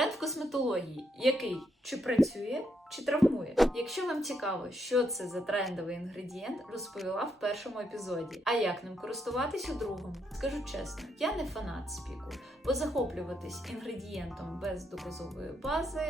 Тренд в косметології, який чи працює, чи травмує. Якщо вам цікаво, що це за трендовий інгредієнт, розповіла в першому епізоді. А як ним користуватись у другому? Скажу чесно, я не фанат спіку, бо захоплюватись інгредієнтом без доказової бази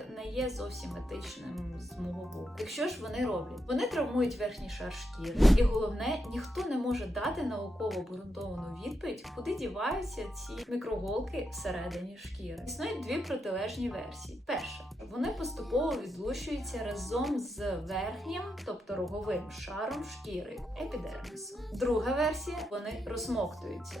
не є зовсім етичним з мого боку. Якщо ж вони роблять, вони травмують верхній шар шкіри, і головне, ніхто не може дати науково обґрунтовану відповідь, куди діваються ці мікроголки всередині шкіри. Існують дві протилежні версії. Перша, вони поступово відлущуються разом з верхнім, тобто роговим шаром шкіри епідермісу. Друга версія вони розмоктуються.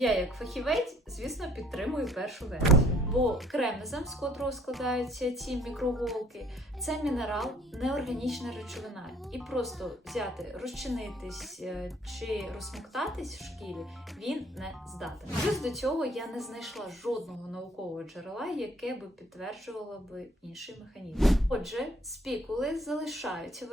Я, як фахівець, звісно, підтримую першу версію, бо кремезем, з котрого складаються ці мікроголки, це мінерал, неорганічна речовина, і просто взяти, розчинитись е, чи розсмоктатись в шкірі він не здатен. Плюс до цього я не знайшла жодного наукового джерела, яке би підтверджувало би інший механізм. Отже, спікули залишаються в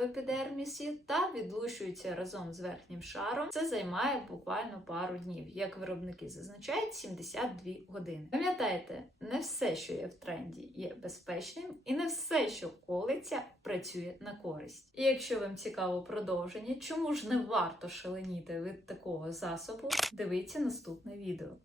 епідермісі та відлущуються разом з верхнім шаром. Це займає буквально пару днів, як виробники зазначають 72 години. Пам'ятайте, не все, що є в тренді, є безпечним, і не все, що колиться, працює на користь. І якщо вам цікаво продовження, чому ж не варто шаленіти від такого засобу, дивіться наступне відео.